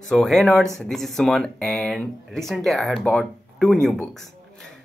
So hey nerds, this is Suman and recently I had bought two new books.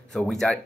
So which are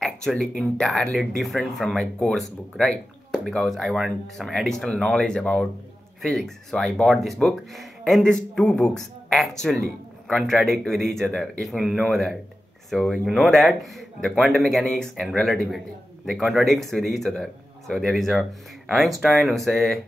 actually entirely different from my course book, right? Because I want some additional knowledge about physics. So I bought this book and these two books actually contradict with each other if you know that. So you know that the quantum mechanics and relativity they contradict with each other. So there is a Einstein who say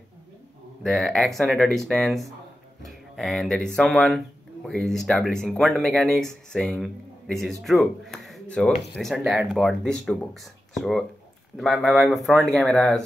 the action at a distance and there is someone who is establishing quantum mechanics saying this is true. So recently i bought these two books. So my, my, my front camera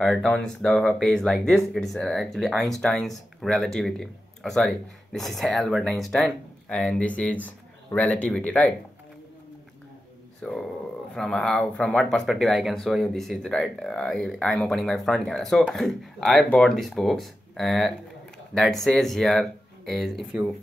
uh, turns the page like this. It is uh, actually einstein's relativity. Oh sorry. This is albert einstein and this is relativity right? So from how from what perspective i can show you this is right I, i'm opening my front camera. So i bought these books uh, that says here is if you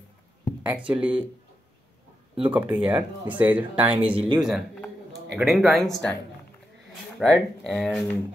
actually look up to here it says time is illusion according to einstein right? And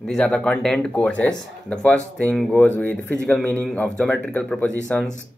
these are the content courses. The first thing goes with physical meaning of geometrical propositions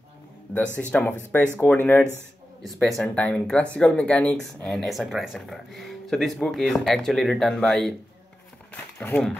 the system of space coordinates space and time in classical mechanics and etc etc so this book is actually written by whom?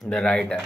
The writer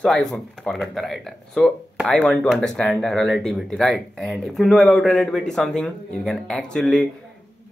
so i forgot the writer. So i want to understand relativity right? And if you know about relativity something you can actually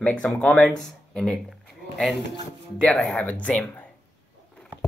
make some comments in it. And there i have a gem.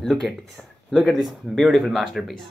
Look at this. Look at this beautiful masterpiece.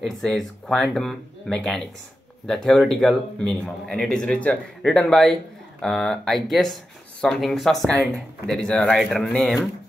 It says quantum mechanics the theoretical minimum. And it is written by uh, i guess something susskind. There is a writer name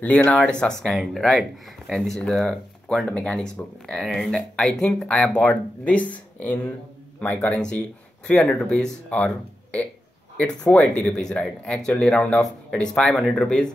leonard susskind right? And this is the quantum mechanics book. And i think i bought this in my currency 300 rupees or it 480 rupees right? Actually round off it is 500 rupees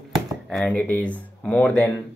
and it is more than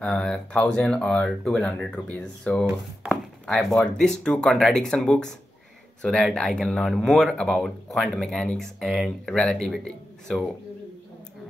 uh, 1000 or 1200 rupees. So i bought these two contradiction books so that i can learn more about quantum mechanics and relativity. So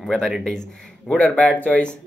whether it is good or bad choice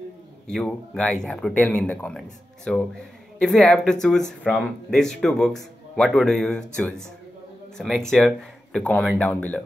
you guys have to tell me in the comments. So if you have to choose from these two books what would you choose? So make sure to comment down below